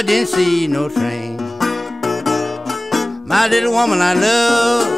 I didn't see no train. My little woman I love,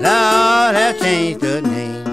Lord have changed her name.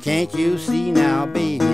Can't you see now, baby?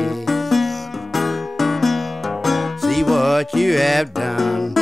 See what you have done.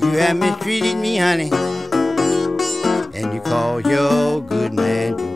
You have mistreated me, honey, and you call your good man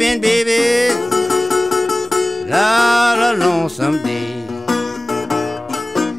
been, baby, lot alone someday.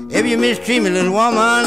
If you mistreat me, little woman,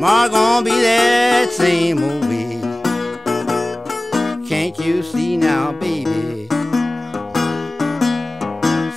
Ma gonna be that same old way. Can't you see now, baby?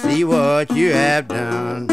See what you have done.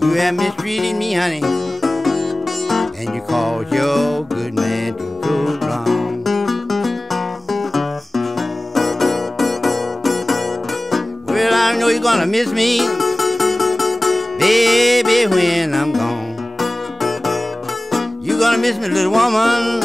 You have mistreated me, honey. miss me, baby, when I'm gone. You gonna miss me, little woman.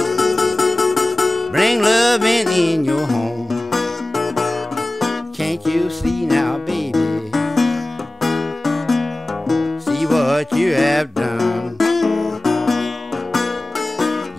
Bring love in, in your home. Can't you see now, baby? See what you have done.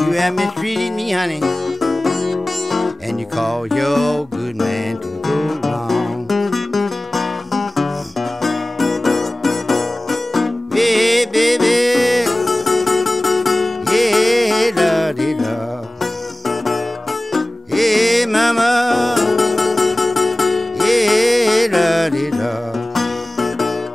You have mistreated me, honey.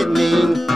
evening.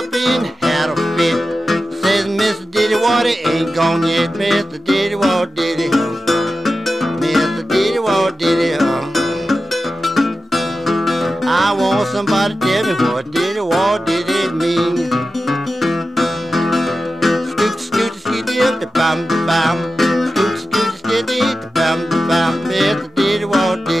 my best won't what.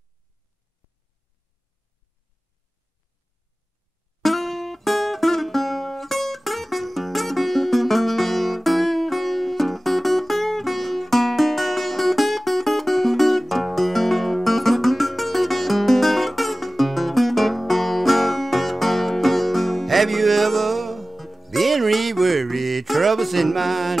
Henry, worried, troubles in mind.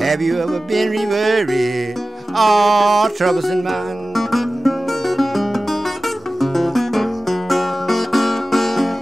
Have you ever been re worried? Oh, ah, troubles in mind.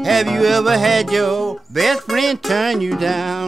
Have you ever had your best friend turn you down?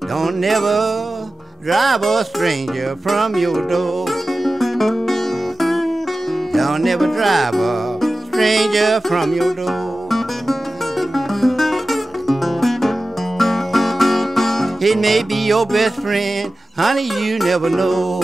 Don't never drive a stranger from your door never drive a stranger from your door. It may be your best friend, honey, you never know.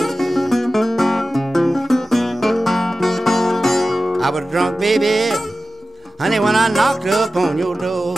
I was drunk, baby, honey, when I knocked up on your door.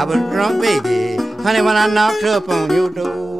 I was drunk, baby, honey, when I knocked up on your door.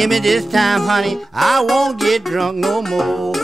Gimme this time, honey, I won't get drunk no more.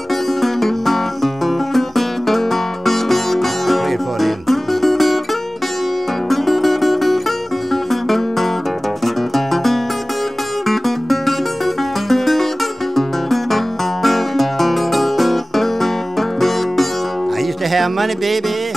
I used to have money, baby.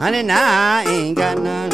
Honey, now I ain't got none.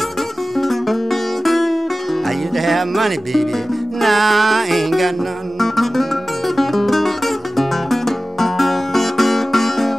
I used to have money, baby. I ain't got none.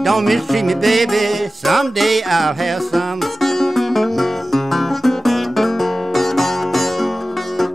Don't mistreat me, baby. Someday I'll have some.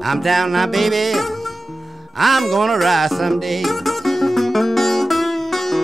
I'm down now, baby. I'm gonna rise someday.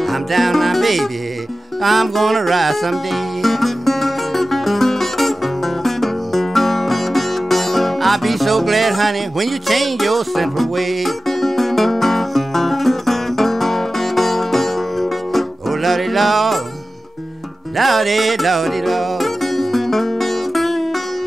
I'm down now, baby. I'm gonna rise someday. I'll be so glad, honey, when you change your simple way. Oh, lordy, lord, lordy, lordy, lord.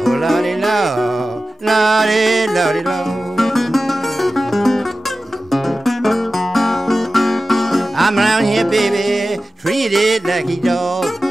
Oh, lordy, lord, lordy, lordy, lord. I'm around here, baby, treated like a dog.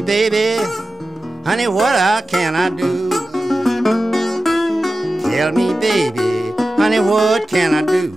Me, baby, honey, what I can I do? Tell me, baby, honey, what can I do?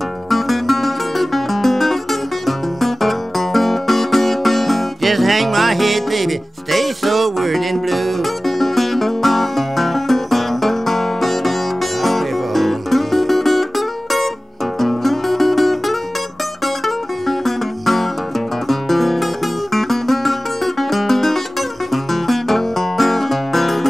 Just hang my head, baby, stay so worried and blue.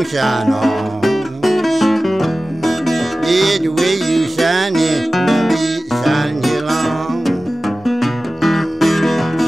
Moonshine on. Yeah, the way you shine it, be shining here long.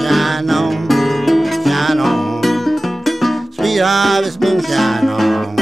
Shine on, shine on, sweet harvest moonshine on.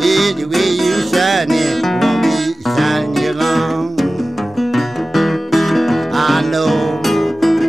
Yeah, the way you shine it, be shining here long. I know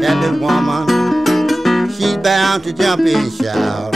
that little woman, she's bound to jump and shout.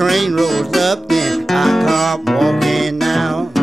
Train rolls up, then I come walking out.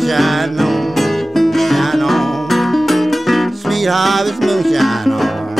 Shine on, shine on, sweet harvest moonshine on.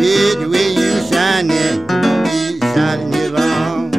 Yeah, the way you shine it, be shining you long.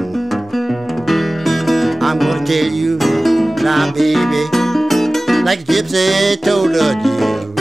I'm gonna tell you now, baby like gypsy told her you.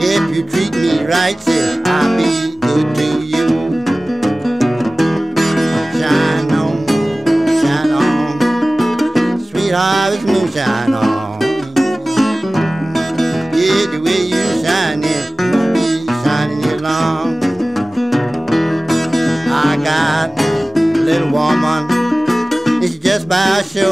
If you treat me right, say I'll be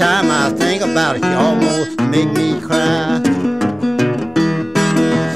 time I think about it, you almost make me cry.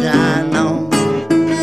Shine on,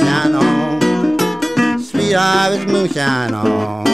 shine on, sweet harvest moonshine on.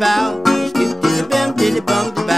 about. Skip, skip, bum, the bum,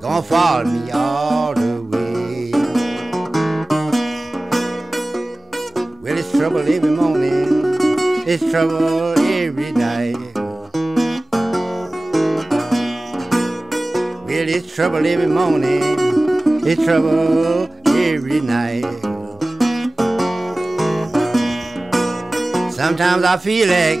feel like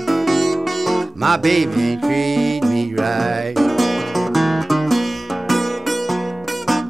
my baby treat me right.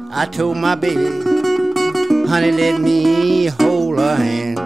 I told my baby, honey, let me hold her hand.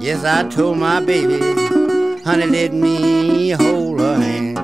Yes, I told my baby, honey, let me hold her hand.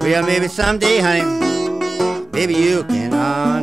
Well, maybe someday, honey, maybe you can understand.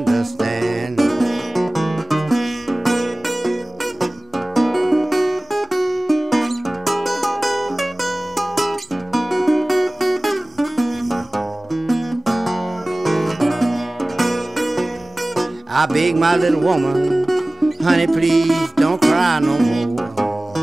I beg my little woman, honey, please don't cry no more.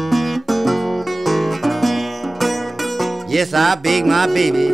Yes, I beg my baby,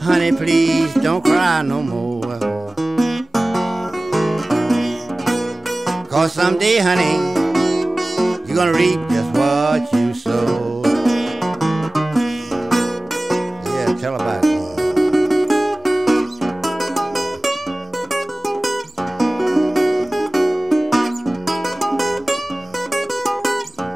honey, please don't cry no more. Cause someday, honey, you're gonna reap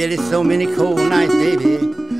Really, so many cold nights, baby,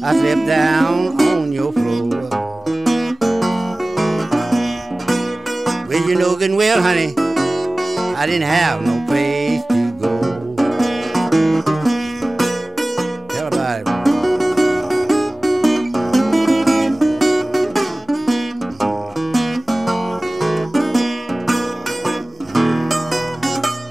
I slept down on your floor. Well, you know good and well, honey, I didn't have no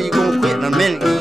You gonna quit in a minute.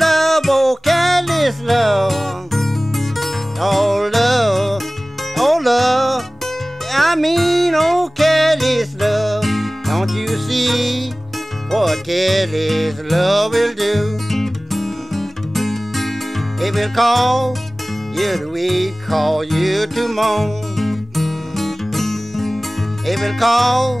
It will call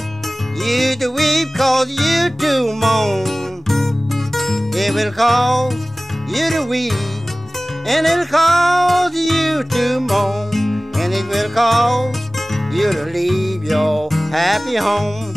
you to weep cause you to moan. It will call you to weep and it'll cause you to moan. And it will cause you to leave your happy home.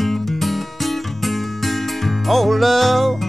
Oh love,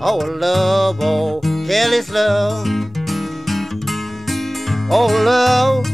oh love, oh careless love. Oh love,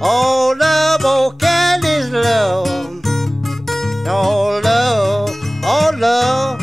oh love, oh careless love. Oh love, oh love,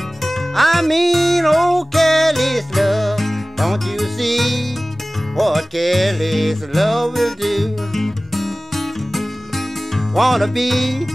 I mean oh careless love. Don't you see what careless love will do? Wanna be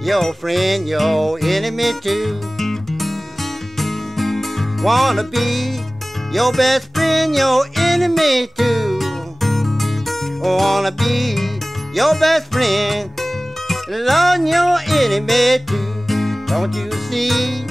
your friend, your enemy too. Wanna be your best friend, your enemy too. Wanna be your best friend, love your enemy too. Don't you see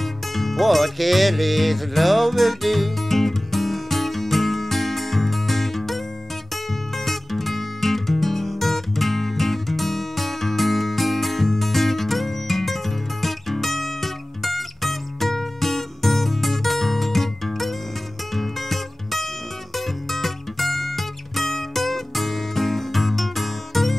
what careless love will do?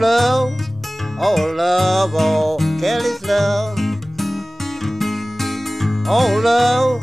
Love, oh love, oh careless love. Oh love,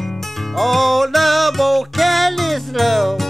oh love, oh careless love.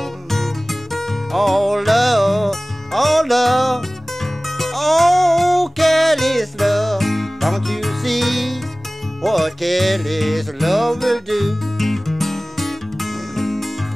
Oh love, oh love, oh careless love. Don't you see what careless love will do?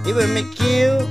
It will make you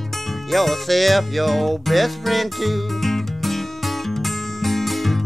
yourself your best friend too.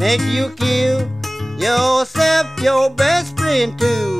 Make you kill yourself your best friend too.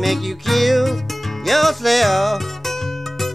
Make you kill yourself.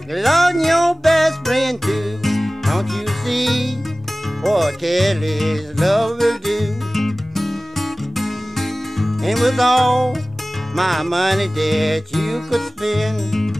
Along your best friend too. Don't you see what careless love will do? And with all my money that you could spend.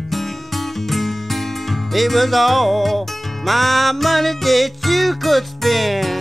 It was all my money that you could spend.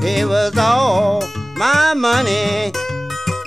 It was all my money,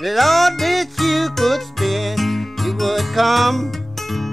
Lord, that you could spend. You would come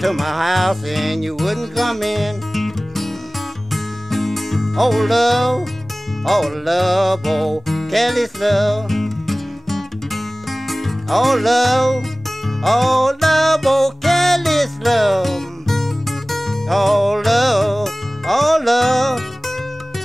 to my house and you wouldn't come in. Oh, love, oh, love, oh, careless love. Oh, love, oh, love, oh, careless love. Oh, love, oh, love.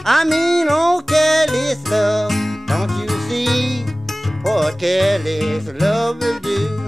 I mean, oh, careless love. Don't you see what careless love will do?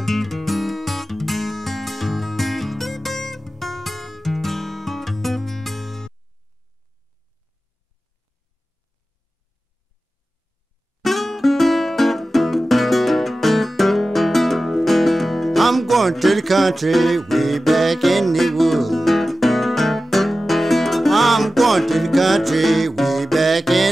I'm going to the country, way back in the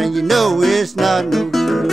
you know it's not no good.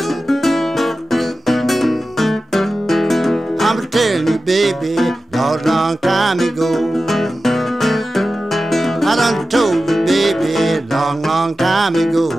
I'm telling you, baby, long, long time ago. I done told you, baby, long, long time ago.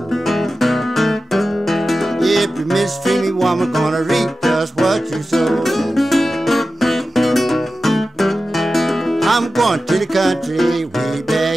If you mistreat me, woman, gonna reap just what you sow. I'm going to the country, way back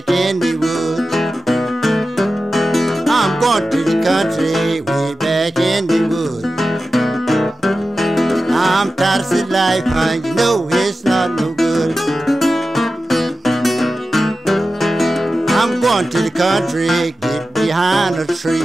country, get behind a tree.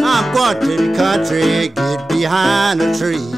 I'm going to the country, get behind a tree.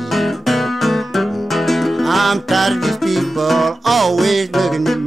I'm tired of these people always looking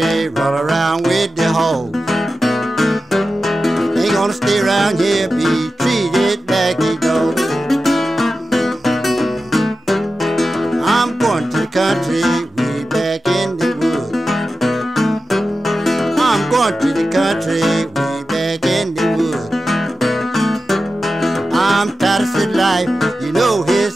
run around with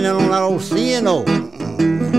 blaming it on that old C&O. Mm-hmm.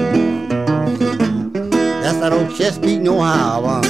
That's that old chest no Ohio.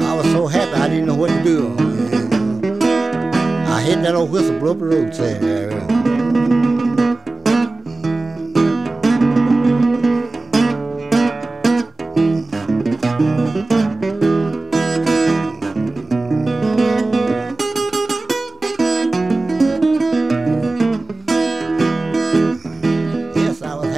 I was so happy I didn't know what to do. I hit that old whistle, blew up the road, said,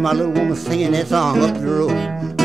my little woman singing that song up the road.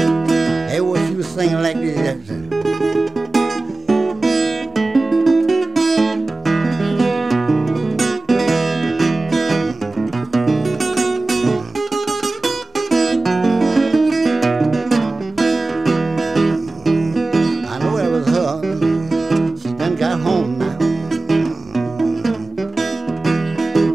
Everywhere she was singing like this.